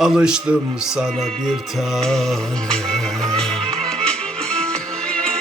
Alıştım sana bir tanem.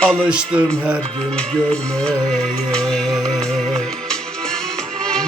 Alıştım her gün görmeye.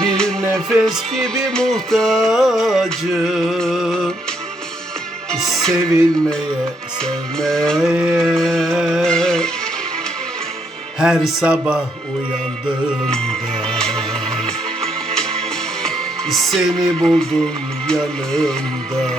Bir nefes gibi muhtacım. Sevilmeye, sevmeye. Her sabah uyandığımda Seni buldum yanımda.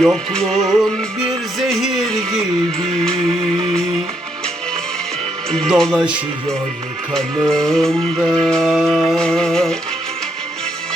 Yokluğun bir zehir gibi Dolaşıyor kanımda.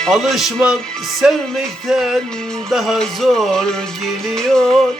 Alışmak sevmekten daha zor geliyor.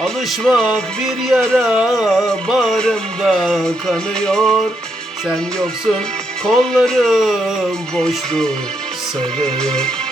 Alışmak bir yara bağrımda kanıyor. Sen yoksun kollarım boşluğu sarıyor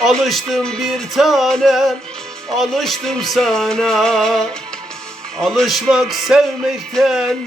Alıştım bir tanem alıştım sana. Alışmak sevmekten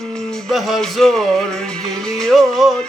daha zor geliyor.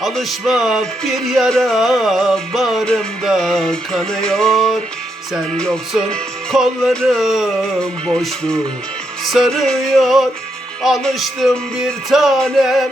Alışmak bir yara bağrımda kanıyor. Sen yoksun kollarım boşluğu sarıyor. Alıştım bir tanem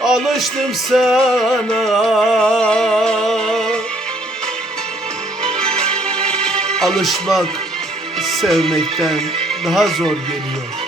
alıştım sana. Alışmak sevmekten daha zor geliyor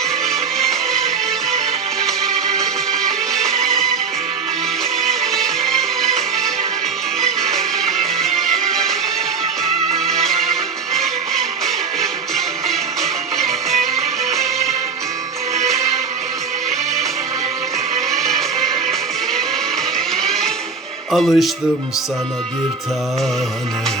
Alıştım sana bir tanem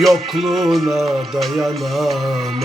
Yokluğuna dayanamam.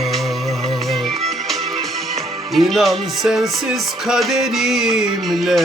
İnan sensiz kaderimle.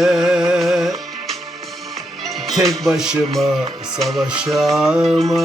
Tek başıma savaşamam.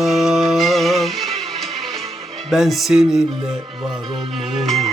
Ben seninle var olmuşum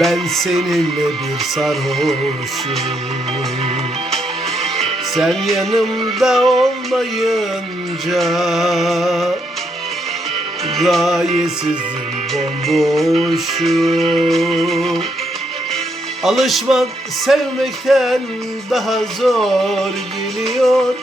ben seninle bir sarhoşum. Sen yanımda olmayınca Gayesizim bomboşum. Alışmak sevmekten daha zor geliyor.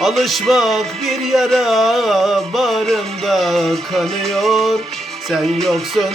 Alışmak bir yara bağrımda kanıyor. Sen yoksun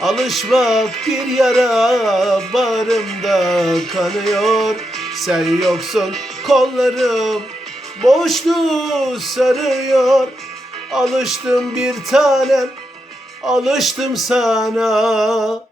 Alışmak bir yara bağrımda kanıyor. Sen yoksun kollarım boşluğu sarıyor. Alıştım bir tanem alıştım sana